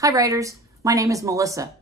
Hi writers, my name is Melissa.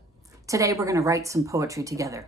Today we're going to write some poetry together.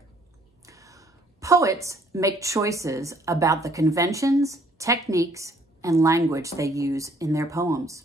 Poets make choices about the conventions, techniques, and language they use in their poems.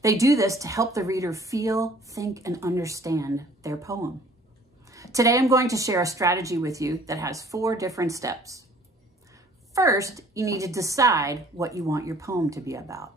They do this to help the reader feel, think, and understand their poem. Today I'm going to share a strategy with you that has four different steps. First, you need to decide what you want your poem to be about.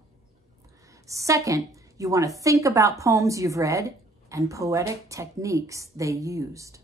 Second, you want to think about poems you've read and poetic techniques they used.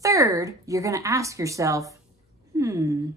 Third, you're going to ask yourself, hmm,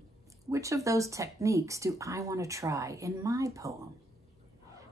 which of those techniques do I want to try in my poem?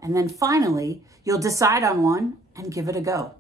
And then finally, you'll decide on one and give it a go.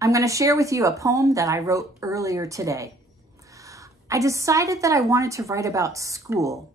I'm going to share with you a poem that I wrote earlier today. I decided that I wanted to write about school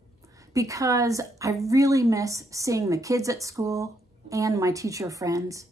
because I really miss seeing the kids at school and my teacher friends.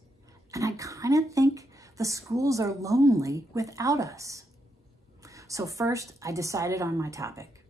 And I kind of think the schools are lonely without us. So first, I decided on my topic.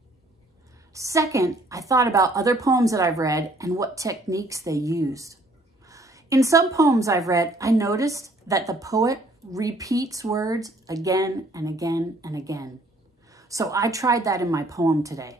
Second, I thought about other poems that I've read and what techniques they used. In some poems I've read, I noticed that the poet repeats words again and again and again. So I tried that in my poem today.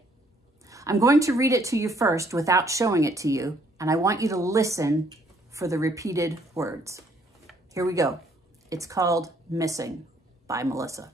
I'm going to read it to you first without showing it to you, and I want you to listen for the repeated words. Here we go. It's called Missing by Melissa.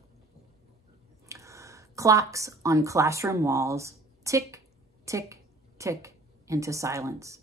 Clocks on classroom walls tick, tick, tick into silence.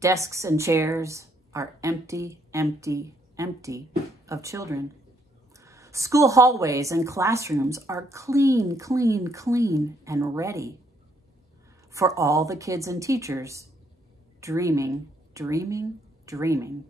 Desks and chairs are empty, empty, empty of children. School hallways and classrooms are clean, clean, clean and ready for all the kids and teachers dreaming, dreaming, dreaming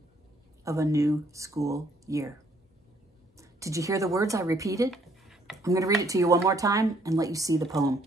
of a new school year. Did you hear the words I repeated? I'm going to read it to you one more time and let you see the poem.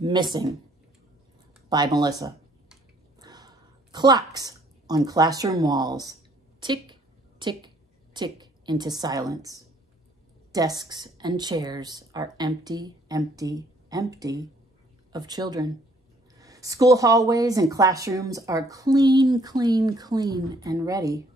Missing by Melissa. Clocks on classroom walls tick, tick, tick into silence. Desks and chairs are empty, empty, empty of children. School hallways and classrooms are clean, clean, clean and ready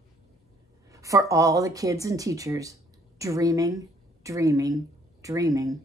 for all the kids and teachers dreaming, dreaming, dreaming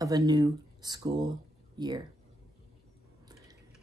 of a new school year.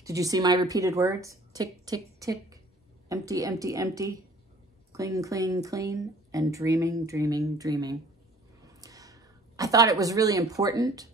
Did you see my repeated words? Tick, tick, tick, empty, empty, empty, clean, clean, clean, and dreaming, dreaming, dreaming. I thought it was really important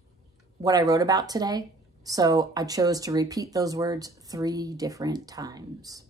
what I wrote about today, so I chose to repeat those words three different times.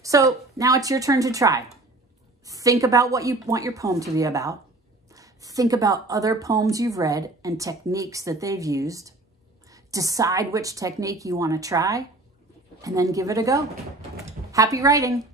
So now it's your turn to try. Think about what you want your poem to be about. Think about other poems you've read and techniques that they've used. Decide which technique you want to try and then give it a go. Happy writing.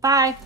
Bye.